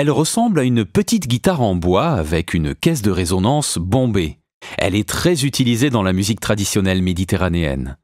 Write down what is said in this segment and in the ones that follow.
Elle ressemble à une petite guitare en bois avec une caisse de résonance bombée. Elle est très utilisée dans la musique traditionnelle méditerranéenne.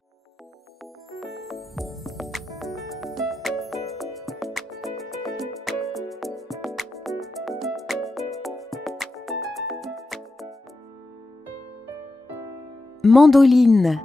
Mandoline.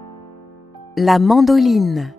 La mandoline.